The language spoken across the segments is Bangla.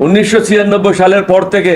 উনিশশো ছিয়ানব্বই সালের পর থেকে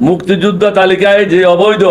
মুক্তিযুদ্ধ তালিকায় যে অবৈধ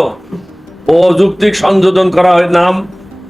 ও অযৌক্তিক সংযোজন করা হয়, নাম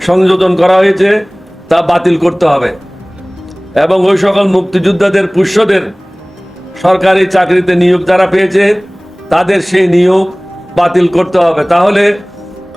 সংযোজন করা হয়েছে, তা বাতিল করতে হবে। এবং ওই সকল মুক্তিযোদ্ধাদের, পুষ্যদের সরকারি চাকরিতে নিয়োগ যারা পেয়েছে, তাদের সেই নিয়োগ বাতিল করতে হবে। তাহলে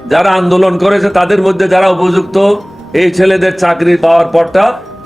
যারা আন্দোলন করেছে, তাদের মধ্যে যারা উপযুক্ত, এই ছেলেদের চাকরি পাওয়ার পরটা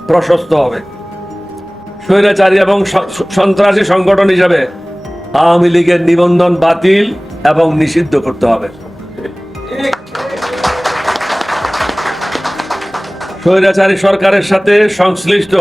প্রশস্ত হবে। স্বৈরাচারী এবং সন্ত্রাসী সংগঠন হিসাবে আওয়ামী লীগের নিবন্ধন বাতিল এবং নিষিদ্ধ করতে হবে। স্বৈরাচারী সরকারের সাথে সংশ্লিষ্ট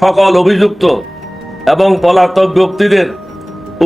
সকল অভিযুক্ত এবং পলাতক ব্যক্তিদের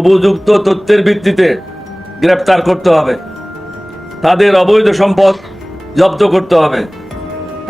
উপযুক্ত তথ্যের ভিত্তিতে গ্রেপ্তার করতে হবে। তাদের অবৈধ সম্পদ জব্দ করতে হবে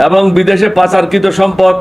এবং বিদেশে পাচারকৃত সম্পদ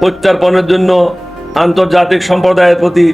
প্রত্যার্পণের জন্য আন্তর্জাতিক সম্প্রদায়ের প্রতি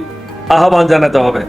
আহ্বান জানাতে হবে।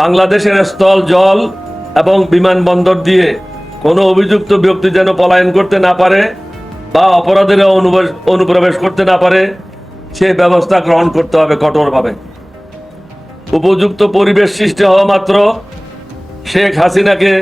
বাংলাদেশের স্থল, জল এবং বিমানবন্দর দিয়ে কোনো অভিযুক্ত ব্যক্তি যেন পলায়ন করতে না পারে বা অপরাধীরা অনুপ্রবেশ করতে না পারে, সে ব্যবস্থা গ্রহণ করতে হবে কঠোরভাবে। উপযুক্ত পরিবেশ সৃষ্টি হওয়া মাত্র শেখ হাসিনাকে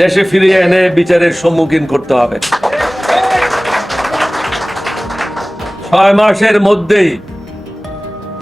দেশে ফিরিয়ে এনে বিচারের সম্মুখীন করতে হবে। ছয় মাসের মধ্যেই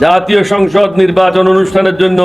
জাতীয় সংসদ নির্বাচন অনুষ্ঠানের জন্য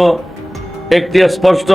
একটি স্পষ্ট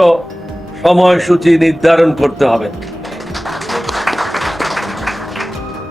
সময়সূচি নির্ধারণ করতে হবে।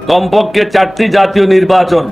কমপক্ষে চারটি জাতীয় নির্বাচন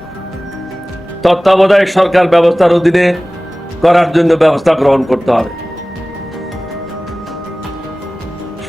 তত্ত্বাবধায়ক সরকার ব্যবস্থার অধীনে করার জন্য ব্যবস্থা গ্রহণ করতে হবে।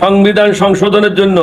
সংবিধান সংশোধনের জন্য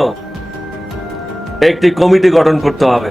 একটি কমিটি গঠন করতে হবে।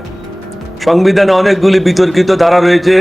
সংবিধানে অনেকগুলি বিতর্কিত ধারা রয়েছে,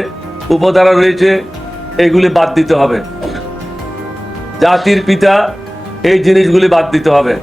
উপধারা রয়েছে এগুলি বাদ দিতে হবে। জাতির পিতা এই জিনিসগুলি বাদ দিতে হবে।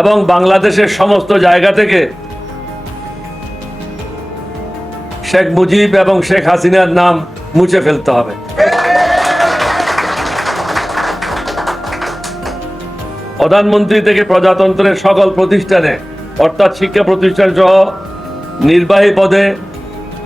এবং বাংলাদেশের সমস্ত জায়গা থেকে শেখ মুজিব এবং শেখ হাসিনার নাম মুছে ফেলতে হবে। প্রধানমন্ত্রী থেকে প্রজাতন্ত্রের সকল প্রতিষ্ঠানে, অর্থাৎ শিক্ষা প্রতিষ্ঠান সহ নির্বাহী পদে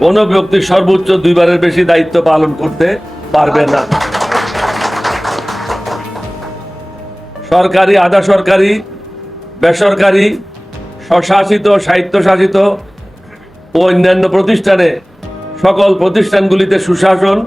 কোনো ব্যক্তি সর্বোচ্চ দুইবারের বেশি দায়িত্ব পালন করতে পারবে না। সরকারি, আধা সরকারি, বেসরকারি, স্বশাসিত, স্বায়ত্তশাসিত ও অন্যান্য প্রতিষ্ঠানে সকল প্রতিষ্ঠানগুলিতে সুশাসন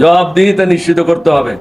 জবাবদিহিতা নিশ্চিত করতে হবে।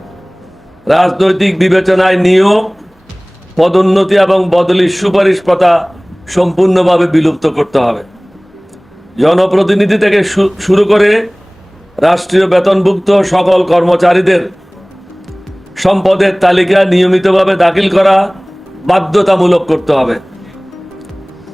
রাজনৈতিক বিবেচনায় নিয়োগ, পদোন্নতি এবং বদলির সুপারিশ প্রথা সম্পূর্ণভাবে বিলুপ্ত করতে হবে। জনপ্রতিনিধি থেকে শুরু করে রাষ্ট্রীয় বেতনভুক্ত সকল কর্মচারীদের সম্পদের তালিকা নিয়মিতভাবে দাখিল করা বাধ্যতামূলক করতে হবে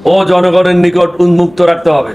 ও জনগণের নিকট উন্মুক্ত রাখতে হবে।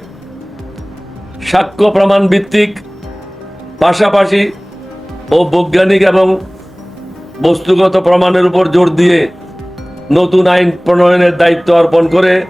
সাক্ষ্য প্রমাণ ভিত্তিক পাশাপাশি ও বৈজ্ঞানিক এবং বস্তুগত প্রমাণের উপর জোর দিয়ে নতুন আইন প্রণয়নের দায়িত্ব অর্পণ করে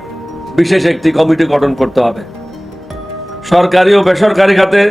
বিশেষ একটি কমিটি গঠন করতে হবে। সরকারি ও বেসরকারি খাতে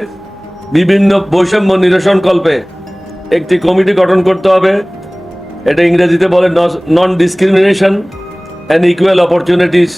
বিভিন্ন বৈষম্য নিরসনকল্পে একটি কমিটি গঠন করতে হবে। এটা ইংরেজিতে বলে non discrimination and equal opportunities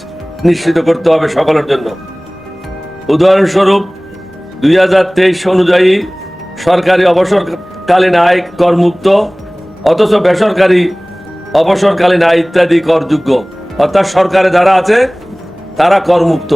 নিশ্চিত করতে হবে সকলের জন্য। উদাহরণস্বরূপ, দুই হাজার তেইশ অনুযায়ী সরকারি অবসরকালীন আয় করমুক্ত, অথচ বেসরকারি অবসরকালীন আয় ইত্যাদি করযোগ্য। অর্থাৎ সরকারে যারা আছে, তারা করমুক্ত।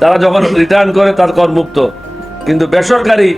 তারা যখন রিটার্ন করে, তার করমুক্ত কিন্তু বেসরকারি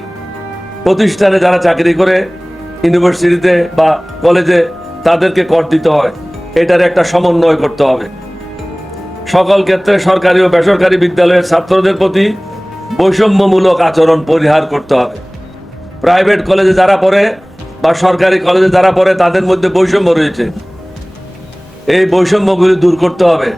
প্রতিষ্ঠানে যারা চাকরি করে ইউনিভার্সিটিতে বা কলেজে তাদেরকে কর দিতে হয়। এটার একটা সমন্বয় করতে হবে। সকল ক্ষেত্রে সরকারি ও বেসরকারি বিদ্যালয়ের ছাত্রদের প্রতি বৈষম্যমূলক আচরণ পরিহার করতে হবে। প্রাইভেট কলেজে যারা পড়ে বা সরকারি কলেজে যারা পড়ে, তাদের মধ্যে বৈষম্য রয়েছে। এই বৈষম্যগুলি দূর করতে হবে।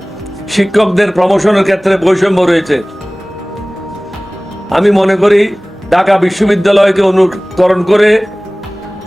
শিক্ষকদের প্রমোশনের ক্ষেত্রে বৈষম্য রয়েছে। আমি মনে করি ঢাকা বিশ্ববিদ্যালয়কে অনুকরণ করে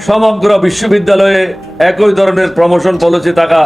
সমগ্র বিশ্ববিদ্যালয়ে একই ধরনের প্রমোশন পলিসি থাকা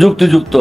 যুক্তিযুক্ত।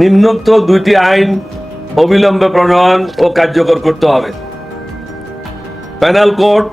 নিম্নোক্ত দুইটি আইন অবিলম্বে প্রণয়ন ও কার্যকর করতে হবে। প্যানেল কোড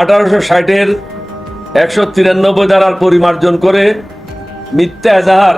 আঠারোশো ষাটের একশো তিরানব্বই ধারার পরিমার্জন করে মিথ্যা এজাহার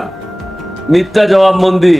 মিথ্যা জবাববন্দি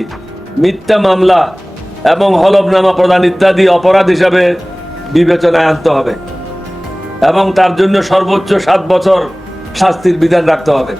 মিথ্যা মামলা এবং হলফনামা প্রদান ইত্যাদি অপরাধ হিসাবে বিবেচনায় আনতে হবে এবং তার জন্য সর্বোচ্চ সাত বছর শাস্তির বিধান রাখতে হবে।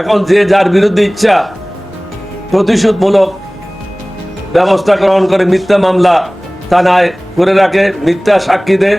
এখন যে যার বিরুদ্ধে ইচ্ছা প্রতিশোধমূলক ব্যবস্থা গ্রহণ করে মিথ্যা মামলা থানায় করে রাখে, মিথ্যা সাক্ষী দেয়,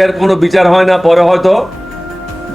এর কোনো বিচার হয় না। পরে হয়তো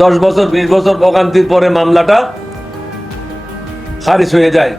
দশ বছর, বিশ বছর ভোগান্তির পরে মামলাটা খারিজ হয়ে যায়।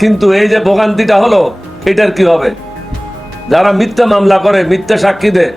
কিন্তু এই যে ভোগান্তিটা হলো, এটার কি হবে? যারা মিথ্যা মামলা করে, মিথ্যা সাক্ষী দেয়,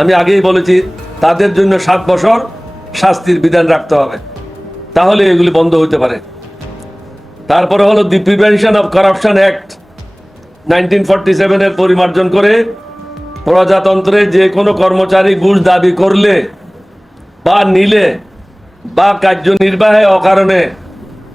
আমি আগেই বলেছি, তাদের জন্য সাত বছর শাস্তির বিধান রাখতে হবে। তাহলে এগুলি বন্ধ হতে পারে। তারপরে হলো the prevention of corruption act nineteen forty সেভেনের পরিমার্জন করে প্রজাতন্ত্রে যে কোনো কর্মচারী ঘুষ দাবি করলে বা নিলে বা কার্যনির্বাহে অকারণে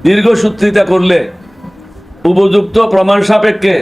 দীর্ঘসূত্রিতা করলে উপযুক্ত প্রমাণ সাপেক্ষে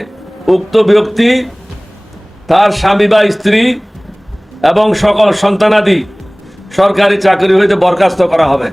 উক্ত ব্যক্তি তার স্বামী বা স্ত্রী এবং সকল সন্তানাদি সরকারি চাকরি হইতে বরখাস্ত করা হবে।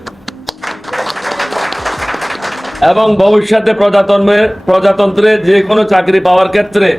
এবং ভবিষ্যতে প্রজাতন্ত্রের প্রজাতন্ত্রে যে কোনো চাকরি পাওয়ার ক্ষেত্রে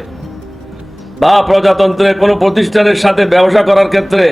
বা প্রজাতন্ত্রের কোনো প্রতিষ্ঠানের সাথে ব্যবসা করার ক্ষেত্রে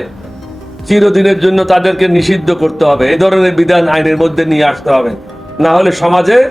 চিরদিনের জন্য তাদেরকে নিষিদ্ধ করতে হবে। এই ধরনের বিধান আইনের মধ্যে নিয়ে আসতে হবে। না হলে সমাজে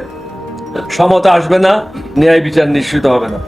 সমতা আসবে না, ন্যায় বিচার নিশ্চিত হবে না।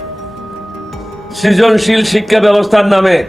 সৃজনশীল শিক্ষা ব্যবস্থার নামে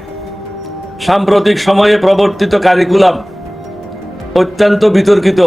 সাম্প্রতিক সময়ে প্রবর্তিত কারিকুলাম অত্যন্ত বিতর্কিত,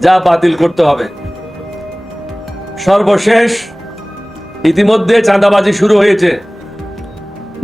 যা বাতিল করতে হবে। সর্বশেষ, ইতিমধ্যে চাঁদাবাজি শুরু হয়েছে।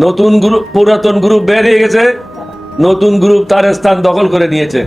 নতুন গ্রুপ পুরাতন গ্রুপ বেরিয়ে গেছে, নতুন গ্রুপ তার স্থান দখল করে নিয়েছে।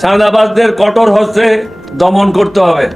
চাঁদাবাজদের কঠোর হস্তে দমন করতে হবে।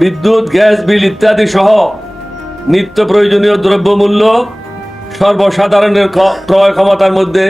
বিদ্যুৎ, গ্যাস, বিল ইত্যাদি সহ নিত্য প্রয়োজনীয় দ্রব্যমূল্য সর্বসাধারণের ক্রয় ক্ষমতার মধ্যে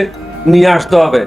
নিয়ে আসতে হবে।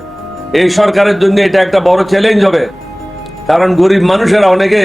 এই সরকারের জন্য এটা একটা বড় চ্যালেঞ্জ হবে। কারণ গরিব মানুষেরা অনেকে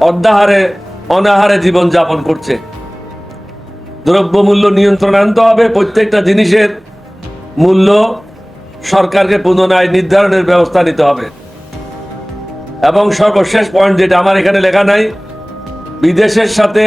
অর্ধাহারে, অনাহারে জীবন যাপন করছে। দ্রব্যমূল্য নিয়ন্ত্রণ আনতে হবে। প্রত্যেকটা জিনিসের মূল্য সরকারকে পুনরায় নির্ধারণের ব্যবস্থা নিতে হবে। এবং সর্বশেষ পয়েন্ট যেটা আমার এখানে লেখা নাই, বিদেশের সাথে,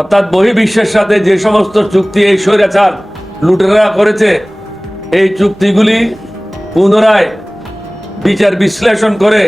অর্থাৎ বহির্বিশ্বের সাথে যে সমস্ত চুক্তি, এই স্বৈরাচার লুটেরা করেছে, এই চুক্তিগুলি পুনরায় বিচার বিশ্লেষণ করে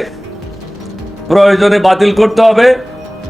প্রয়োজনে বাতিল করতে হবে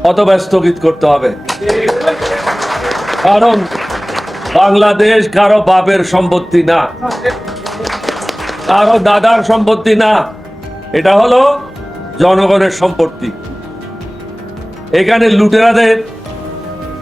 অথবা স্থগিত করতে হবে। কারণ বাংলাদেশ কারও বাপের সম্পত্তি না, কারও দাদার সম্পত্তি না। এটা হলো জনগণের সম্পত্তি। এখানে লুটেরাদের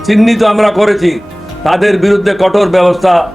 চিহ্নিত আমরা করেছি। তাদের বিরুদ্ধে কঠোর ব্যবস্থা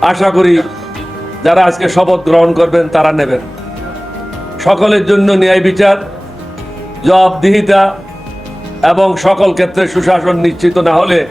আশা করি যারা আজকে শপথ গ্রহণ করবেন তারা নেবেন। সকলের জন্য ন্যায় বিচার, জবাবদিহিতা এবং সকল ক্ষেত্রে সুশাসন নিশ্চিত না হলে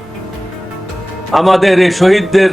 আমাদের এই শহীদদের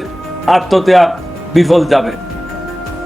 আত্মত্যাগ বিফল যাবে।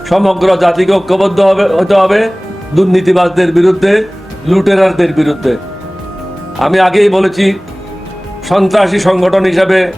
সমগ্র জাতিকে ঐক্যবদ্ধ হবে, হতে হবে। দুর্নীতিবাজদের বিরুদ্ধে, লুটেরারদের বিরুদ্ধে। আমি আগেই বলেছি, সন্ত্রাসী সংগঠন হিসাবে,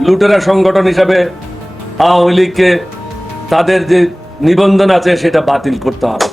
লুটেরা সংগঠন হিসাবে আওয়ামী লীগকে তাদের যে নিবন্ধন আছে সেটা বাতিল করতে হবে।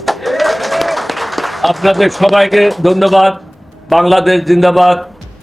আপনাদের সবাইকে ধন্যবাদ। বাংলাদেশ জিন্দাবাদ।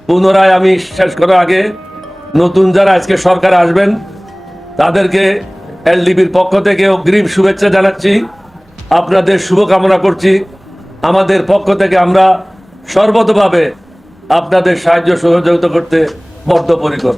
পুনরায় আমি শেষ করার আগে নতুন যারা আজকে সরকার আসবেন, তাদেরকে এলডিবির পক্ষ থেকে অগ্রিম শুভেচ্ছা জানাচ্ছি। আপনাদের শুভকামনা করছি। আমাদের পক্ষ থেকে আমরা সর্বতভাবে আপনাদের সাহায্য সহযোগিতা করতে বদ্ধপরিকর।